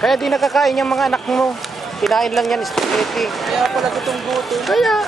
Kaya di nakakain yung mga anak mo. Kinain lang yan spaghetti. Kaya pala gutong gutom. Kaya,